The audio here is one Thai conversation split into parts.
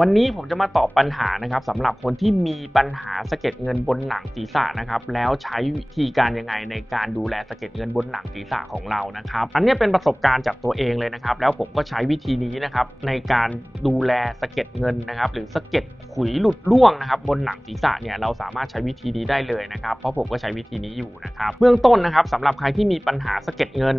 วันนี้ผมจะมาตอบปัญหานะครับสำหรับคนที่มีปัญหาสะเก็ดเงินบนหนังศีรษะนะครับแล้วใช้วิธีการยังไงในการดูแลสะเก็ดเงินบนหนังศีรษะของเรานะครับ อันนี้เป็นประสบการณ์จากตัวเองเลยนะครับ แล้วผมก็ใช้วิธีนี้นะครับในการดูแลสะเก็ดเงินนะครับ หรือสะเก็ดขุยหลุดร่วงนะครับบนหนังศีรษะเนี่ยเราสามารถใช้วิธีนี้ได้เลยนะครับ เพราะผมก็ใช้วิธีนี้อยู่นะครับเบื้องต้นนะครับสำหรับใครที่มีปัญหาสะเก็ดเงิน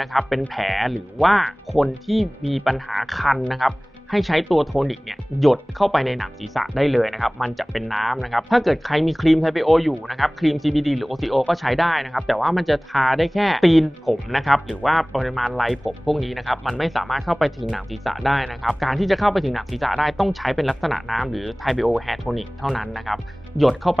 นะครับเป็นแผลหรือว่าคนที่มีปัญหาคันนะครับ ให้ใช้ตัวโทนิกเนี่ยหยดเข้าไปในหนังศีรษะได้เลยนะครับ มันจะเป็นน้ำนะครับ ถ้าเกิดใครมีครีมไทเปโออยู่นะครับ ครีม CBD หรือ OCO ก็ใช้ได้นะครับ แต่ว่ามันจะทาได้แค่ตีนผมนะครับ หรือว่าปริมาณไรผมพวกนี้นะครับ มันไม่สามารถเข้าไปถึงหนังศีรษะได้นะครับ การที่จะเข้าไปถึงหนังศีรษะได้ต้องใช้เป็นลักษณะน้ำหรือไทเปโอแฮร์โทนิกเท่านั้นนะครับหยดเข้าไ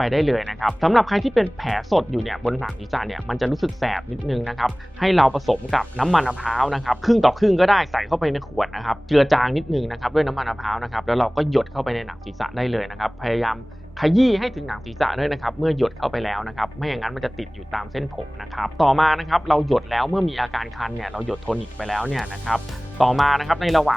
ปได้เลยนะครับสำหรับใครที่เป็นแผลสดอยู่เนี่ยบนหนังศีรษะเนี่ยมันจะรู้สึกแสบนิดนึงนะครับให้เราผสมกับน้ำมันมะพร้าวนะครับครึ่งต่อครึ่งก็ได้ใส่เข้าไปในขวดนะครับเจือจางนิดนึงนะครับด้วยน้ำมันมะพร้าวนะครับแล้วเราก็หยดเข้าไปในหนังศีรษะได้เลยนะครับ พยายามขยี้ให้ถึงหนังศีรษะด้วยนะครับ เมื่อหยดเข้าไปแล้วนะครับ ไม่อย่างนั้นมันจะติดอยู่ตามเส้นผมนะครับ ต่อมานะครับเราหยดแล้วเมื่อมีอาการคันเนี่ยเราหยดโทนิกไปแล้วเนี่ยนะครับ ต่อมานะครับในระหว่า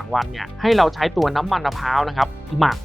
งวันเนี่ยให้เราใช้ตัวน้ำมันมะพร้าวนะครับหมัก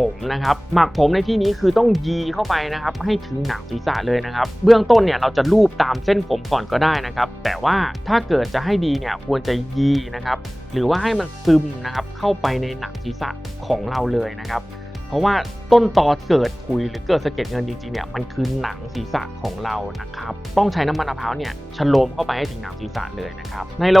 ผมนะครับหมักผมในที่นี้คือต้องยีเข้าไปนะครับให้ถึงหนังศีรษะเลยนะครับ เบื้องต้นเนี่ยเราจะลูบตามเส้นผมก่อนก็ได้นะครับ แต่ว่าถ้าเกิดจะให้ดีเนี่ยควรจะยีนะครับ หรือว่าให้มันซึมนะครับเข้าไปในหนังศีรษะของเราเลยนะครับเพราะว่าต้นตอเกิดขุยหรือเกิดสะเก็ดเงินจริงๆเนี่ยมันคือหนังศีรษะของเรานะครับต้องใช้น้ำมันมะพร้าวเนี่ยชโลมเข้าไปให้ถึงหนังศีรษะเลยนะครับในร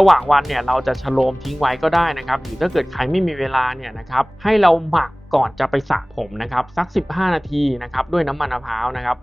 ะหว่างวันเนี่ยเราจะชโลมทิ้งไว้ก็ได้นะครับหรือถ้าเกิดใครไม่มีเวลาเนี่ยนะครับให้เราหมัก ก่อนจะไปสระผมนะครับสัก 15 นาทีนะครับด้วยน้ำมันมะพร้าวนะครับ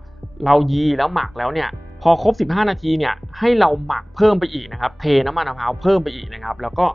เรายีแล้วหมักแล้วเนี่ยพอครบ 15 นาทีเนี่ยให้เราหมักเพิ่มไปอีกนะครับเทน้ำมันมะพร้าวเพิ่มไปอีกนะครับแล้วก็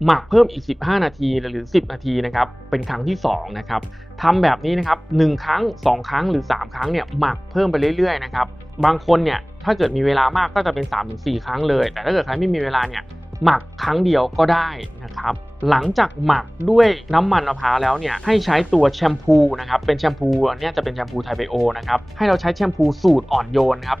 หมักเพิ่มอีก 15 นาทีหรือ 10 นาทีนะครับเป็นครั้งที่2นะครับทำแบบนี้นะครับ1ครั้ง 2 ครั้งหรือ 3 ครั้งเนี่ยหมักเพิ่มไปเรื่อยๆนะครับบางคนเนี่ยถ้าเกิดมีเวลามากก็จะเป็น 3-4 ครั้งเลย แต่ถ้าเกิดใครไม่มีเวลาเนี่ย หมักครั้งเดียวก็ได้นะครับ หลังจากหมักด้วยน้ำมันมะพร้าวแล้วเนี่ยให้ใช้ตัวแชมพูนะครับเป็นแชมพูอันนี้จะเป็นแชมพูไทเบโอนะครับให้เราใช้แชมพูสูตรอ่อนโยนนะครับ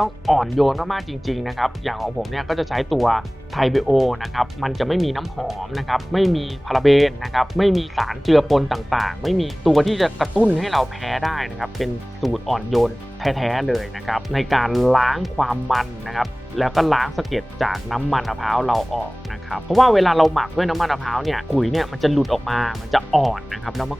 ต้องอ่อนโยนมากๆจริงๆนะครับอย่างของผมเนี่ยก็จะใช้ตัวไทเบโอนะครับมันจะไม่มีน้ำหอมนะครับไม่มีพาราเบนนะครับไม่มีสารเจือปนต่างๆ ไม่มีตัวที่จะกระตุ้นให้เราแพ้ได้นะครับเป็นสูตรอ่อนโยน แท้ๆเลยนะครับ ในการล้างความมันนะครับ แล้วก็ล้างสะเก็ดจากน้ำมันมะพร้าวเราออกนะครับ เพราะว่าเวลาเราหมักด้วยน้ำมันมะพร้าวเนี่ยขุยเนี่ยมันจะหลุดออกมา มันจะอ่อนนะครับแล้วมัน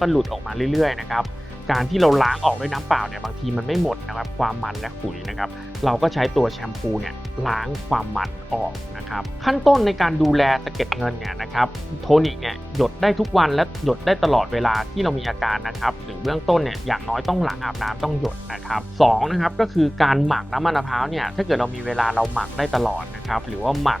ก็หลุดออกมาเรื่อยๆนะครับ การที่เราล้างออกด้วยน้ำเปล่าเนี่ยบางทีมันไม่หมดนะครับความมันและขุยนะครับเราก็ใช้ตัวแชมพูเนี่ยล้างความมันออกนะครับขั้นต้นในการดูแลสะเก็ดเงินเนี่ยนะครับโทนิกเนี่ยหยดได้ทุกวันและหยดได้ตลอดเวลาที่เรามีอาการนะครับหรือเบื้องต้นเนี่ยอย่างน้อยต้องหลังอาบน้ำต้องหยดนะครับสองนะครับก็คือการหมักน้ำมันมะพร้าวเนี่ยถ้าเกิดเรามีเวลาเราหมักได้ตลอดนะครับหรือว่าหมัก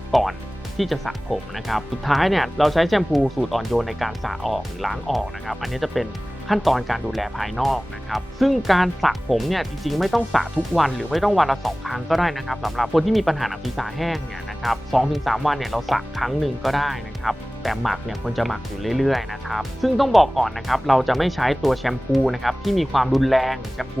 ก่อนที่จะสระผมนะครับสุดท้ายเนี่ยเราใช้แชมพูสูตรอ่อนโยนในการสระออกหรือล้างออกนะครับอันนี้จะเป็น ขั้นตอนการดูแลภายนอกนะครับซึ่งการสระผมเนี่ยจริงๆ ไม่ต้องสระทุกวันหรือไม่ต้องวันละสองครั้งก็ได้นะครับสำหรับคนที่มีปัญหาหนังศีรษะแห้งเนี่ยนะครับสองถึงสามวันเนี่ยเราสระครั้งหนึ่งก็ได้นะครับแต่หมักเนี่ยควรจะหมักอยู่เรื่อยๆนะครับซึ่งต้องบอกก่อนนะครับเราจะไม่ใช้ตัวแชมพูนะครับที่มีความรุนแรงแชมพู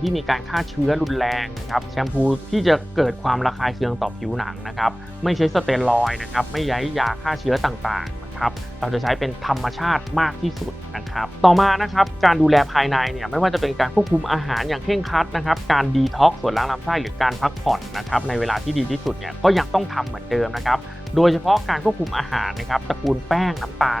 ที่มีการฆ่าเชื้อรุนแรงนะครับแชมพูที่จะเกิดความระคายเคืองต่อผิวหนังนะครับไม่ใช้สเตียรอยนะครับไม่ใช้ยาฆ่าเชื้อต่างๆ นะครับ เราจะใช้เป็นธรรมชาติมากที่สุดนะครับ ต่อมานะครับการดูแลภายในเนี่ยไม่ว่าจะเป็นการควบคุมอาหารอย่างเคร่งครัดนะครับ การดีท็อกซ์ส่วนล้างลำไส้หรือการพักผ่อนนะครับในเวลาที่ดีที่สุดเนี่ยก็ยังต้องทำเหมือนเดิมนะครับ โดยเฉพาะการควบคุมอาหารนะครับตระกูลแป้งน้ำตาล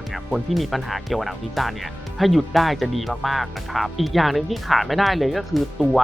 เนี่ยคนที่มีปัญหาเกี่ยวกับหนังศีรษะเนี่ยถ้าหยุดได้จะดีมากๆนะครับ อีกอย่างหนึ่งที่ขาดไม่ได้เลยก็คือตัว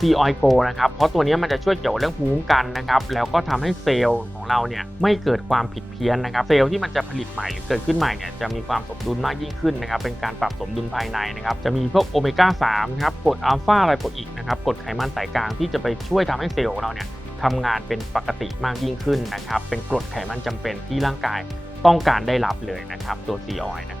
ซีออยโกนะครับ เพราะตัวนี้มันจะช่วยเกี่ยวเรื่องภูมิคุ้มกันนะครับ แล้วก็ทำให้เซลล์ของเราเนี่ยไม่เกิดความผิดเพี้ยนนะครับ เซลล์ที่มันจะผลิตใหม่หรือเกิดขึ้นใหม่เนี่ยจะมีความสมดุลมากยิ่งขึ้นนะครับ เป็นการปรับสมดุลภายในนะครับ จะมีพวกโอเมก้า3นะครับกรดอัลฟาอะไลโปอิกนะครับกรดไขมันสายกลางที่จะไปช่วยทำให้เซลล์ของเราเนี่ยทำงานเป็นปกติมากยิ่งขึ้นนะครับ เป็นกรดไขมันจำเป็นที่ร่างกาย ต้องการได้รับเลยนะครับตัวซีออยนะ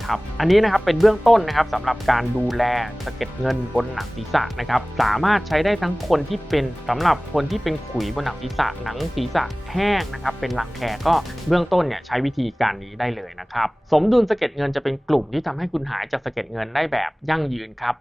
ครับอันนี้นะครับเป็นเบื้องต้นนะครับสำหรับการดูแลสะเก็ดเงินบนหนังศีรษะนะครับสามารถใช้ได้ทั้งคนที่เป็นสำหรับคนที่เป็นขุยบนหนังศีรษะหนังศีรษะแห้งนะครับเป็นรังแคก็เบื้องต้นเนี่ยใช้วิธีการนี้ได้เลยนะครับสมดุลสะเก็ดเงินจะเป็นกลุ่มที่ทำให้คุณหายจากสะเก็ดเงินได้แบบยั่งยืนครับ